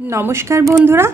নমস্কার বন্ধুরা,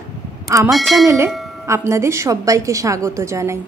আমার চ্যানেলে আপনাদের সবাইকে স্বাগত জানাই।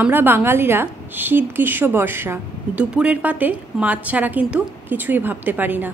আমরা বাঙালিরা শীত, গ্রীষ্ম, বর্ষা দুপুরের পাতে মাছ ছাড়া কিন্তু কিছুই ভাবতে পারি না।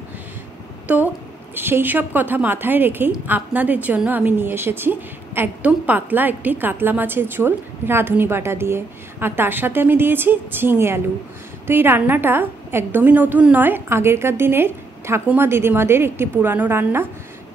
তো সেই সব কথা মাথায় রেখেই আপনাদের জন্য আমি নিয়ে এসেছি একদম পাতলা একটি কাতলা মাছের ঝোল রাঁধুনি বাটা দিয়ে। আর তার সাথে আমি দিয়েছি ঝিঙে আলু। তো এই রান্নাটা একদমই নতুন নয়, আগেরকার দিনের ঠাকুমা, দিদিমাদের একটি পুরানো রান্না।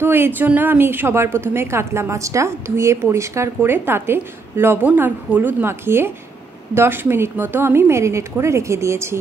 তো এর জন্য আমি সবার প্রথমে কাতলা মাছটা ধুয়ে পরিষ্কার করে তাতে লবণ আর হলুদ মাখিয়ে দশ মিনিট মতো আমি ম্যারিনেট করে রেখে দিয়েছি।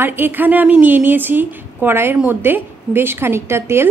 আর এখানে আমি নিয়ে নিয়েছি কড়াইয়ের মধ্যে বেশ খানিকটা তেল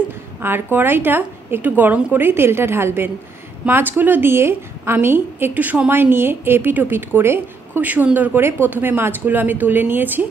আর কড়াইটা একটু গরম করেই তেলটা ঢালবেন। মাছগুলো দিয়ে আমি একটু সময় নিয়ে এপিট ওপিট করে খুব সুন্দর করে প্রথমে মাছগুলো আমি তুলে নিয়েছি।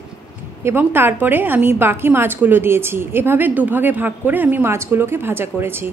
এবং তারপরে আমি বাকি মাছগুলো দিয়েছি। এভাবে দুভাগে ভাগ করে আমি মাছগুলোকে ভাজা করেছি।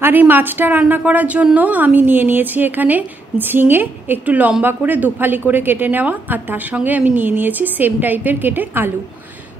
আর এই মাছটা রান্না করার জন্য আমি নিয়ে নিয়েছি এখানে ঝিঙে, একটু লম্বা করে দুফালি করে কেটে নেওয়া, আর তার সঙ্গে আমি নিয়ে নিয়েছি সেম টাইপের কেটে আলু।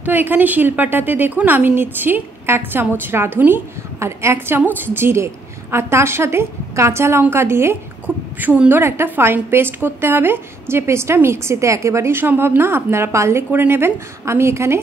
তো এখানে শিল্পাটাতে দেখুন, আমি নিচ্ছি এক চামচ রাঁধুনি আর এক চামচ জিরে। আর তার সাথে কাঁচা লঙ্কা দিয়ে খুব সুন্দর একটা ফাইন পেস্ট করতে হবে। যে পেস্টটা মিক্সিতে একেবারেই সম্ভব না, আপনারা পারলে করে নেবেন। আমি এখানে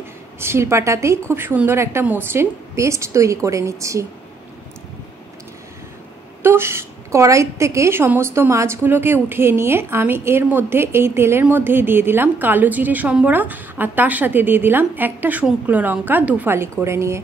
শিল্পাটাতেই খুব সুন্দর একটা মসৃণ পেস্ট তৈরি করে নিচ্ছি। তো কড়াই থেকে সমস্ত মাছগুলোকে উঠিয়ে নিয়ে আমি এর মধ্যে, এই তেলের মধ্যেই দিয়ে দিলাম কালো জিরে সম্বরা আর তার সাথে দিয়ে দিলাম একটা শুঙ্কলো লঙ্কা দুফালি করে নিয়ে।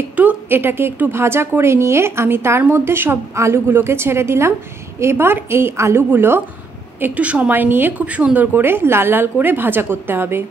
একটু এটাকে একটু ভাজা করে নিয়ে আমি তার মধ্যে সব আলুগুলোকে ছেড়ে দিলাম। এবার এই আলুগুলো একটু সময় নিয়ে খুব সুন্দর করে লাল লাল করে ভাজা করতে হবে।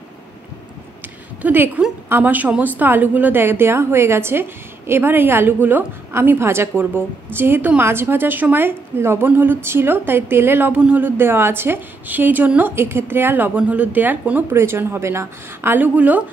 তো দেখুন, আমার সমস্ত আলুগুলো দেওয়া হয়ে গেছে। এবার এই আলুগুলো আমি ভাজা করব। যেহেতু মাছ ভাজার সময় লবণ হলুদ ছিল, তাই তেলে লবণ হলুদ দেওয়া আছে, সেই জন্য এক্ষেত্রে আর লবণ হলুদ দেওয়ার কোনো প্রয়োজন হবে না। আলুগুলো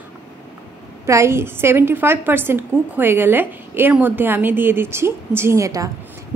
প্রায় সেভেন্টি ফাইভ পারসেন্ট কুক হয়ে গেলে এর মধ্যে আমি দিয়ে দিচ্ছি ঝিঙেটা।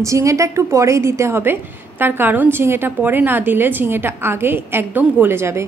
ঝিঙেটা একটু পরেই দিতে হবে। তার কারণ ঝিঙেটা পরে না দিলে ঝিঙেটা আগে একদম গলে যাবে।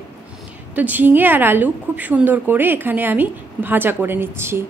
তো ঝিঙে আর আলু খুব সুন্দর করে এখানে আমি ভাজা করে নিচ্ছি।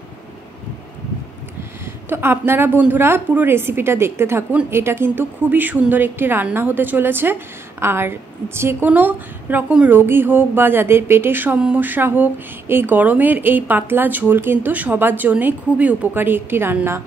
তো আপনারা বন্ধুরা পুরো রেসিপিটা দেখতে থাকুন। এটা কিন্তু খুবই সুন্দর একটি রান্না হতে চলেছে। আর যে কোনো রকম রোগী হোক বা যাদের পেটের সমস্যা হোক, এই গরমের এই পাতলা ঝোল কিন্তু সবার জন্যে খুবই উপকারী একটি রান্না।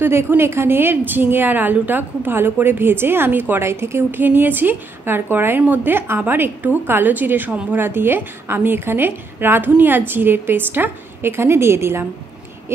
তো দেখুন, এখানে ঝিঙে আর আলুটা খুব ভালো করে ভেজে আমি কড়াই থেকে উঠিয়ে নিয়েছি। আর কড়াইয়ের মধ্যে আবার একটু কালো জিরে সম্ভরা দিয়ে আমি এখানে রাঁধুনি আর জিরের পেস্টটা এখানে দিয়ে দিলাম।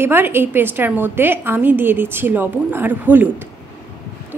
এবার এই পেস্টটার মধ্যে আমি দিয়ে দিচ্ছি লবণ আর হলুদ।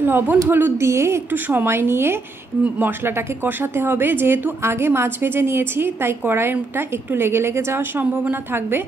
লবণ, হলুদ দিয়ে একটু সময় নিয়ে মশলাটাকে কষাতে হবে। যেহেতু আগে মাছ ভেজে নিয়েছি, তাই কড়াইটা একটু লেগে লেগে যাওয়ার সম্ভাবনা থাকবে।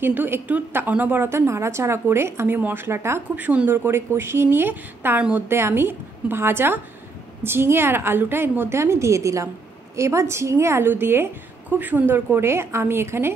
কিন্তু একটু অনবরত নাড়াচাড়া করে আমি মশলাটা খুব সুন্দর করে কষিয়ে নিয়ে তার মধ্যে আমি ভাজা ঝিঙে আর আলুটা এর মধ্যে আমি দিয়ে দিলাম। এবার ঝিঙে আলু দিয়ে খুব সুন্দর করে আমি এখানে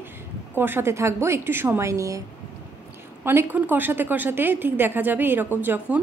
কষাতে থাকব একটু সময় নিয়ে। অনেকক্ষণ কষাতে কষাতে ঠিক দেখা যাবে এরকম যখন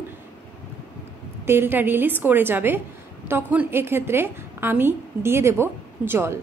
তেলটা রিলিজ করে যাবে, তখন এক্ষেত্রে আমি দিয়ে দেব জল।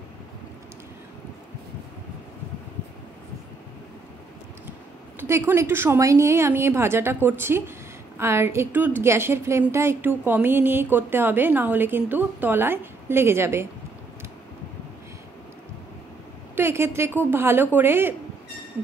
তো দেখুন, একটু সময় নিয়েই আমি এই ভাজাটা করছি। আর একটু গ্যাসের ফ্লেমটা একটু কমিয়ে নিয়েই করতে হবে, না হলে কিন্তু তলায় লেগে যাবে। তো এক্ষেত্রে খুব ভালো করে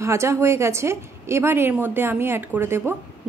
ভাজা হয়ে গেছে। এবার এর মধ্যে আমি অ্যাড করে দেব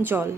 জল।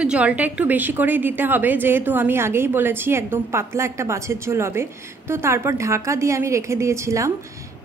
তো জলটা একটু বেশি করেই দিতে হবে। যেহেতু আমি আগেই বলেছি, একদম পাতলা একটা বাছের ঝোল হবে। তো তারপর ঢাকা দিয়ে আমি রেখে দিয়েছিলাম।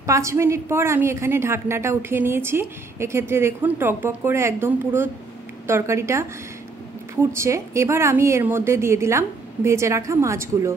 পাঁচ মিনিট পর আমি এখানে ঢাকনাটা উঠিয়ে নিয়েছি। এক্ষেত্রে দেখুন, টকবক করে একদম পুরো তরকারিটা ফুটছে। এবার আমি এর মধ্যে দিয়ে দিলাম ভেজে রাখা মাছগুলো।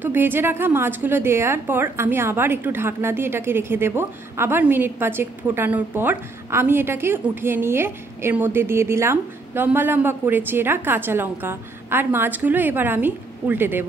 তো ভেজে রাখা মাছগুলো দেওয়ার পর আমি আবার একটু ঢাকনা দিয়ে এটাকে রেখে দেব। আবার মিনিট পাঁচেক ফোটানোর পর আমি এটাকে উঠিয়ে নিয়ে এর মধ্যে দিয়ে দিলাম লম্বা লম্বা করে চেরা কাঁচা লঙ্কা। আর মাছগুলো এবার আমি উল্টে দেব।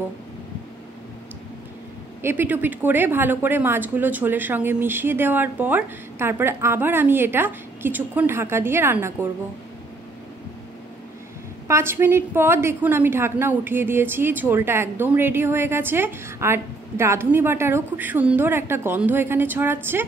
এপিট ওপিট করে ভালো করে মাছগুলো ঝোলের সঙ্গে মিশিয়ে দেওয়ার পর তারপরে আবার আমি এটা কিছুক্ষণ ঢাকা দিয়ে রান্না করব। পাঁচ মিনিট পর দেখুন আমি ঢাকনা উঠিয়ে দিয়েছি, ঝোলটা একদম রেডি হয়ে গেছে। আর রাঁধুনি বাটারও খুব সুন্দর একটা গন্ধ এখানে ছড়াচ্ছে,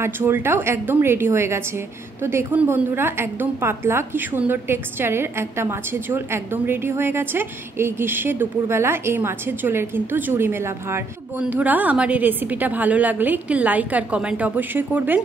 আর ঝোলটাও একদম রেডি হয়ে গেছে। তো দেখুন বন্ধুরা, একদম পাতলা, কি সুন্দর টেক্সচারের একটা মাছের ঝোল একদম রেডি হয়ে গেছে। এই গ্রীষ্মে দুপুরবেলা এই মাছের ঝোলের কিন্তু জুড়ি মেলা ভার। বন্ধুরা, আমার এই রেসিপিটা ভালো লাগলে একটি লাইক আর কমেন্ট অবশ্যই করবেন,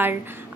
আর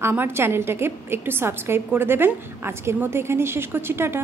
আমার চ্যানেলটাকে একটু সাবস্ক্রাইব করে দেবেন। আজকের মতো এখানে শেষ করছি, টাটা।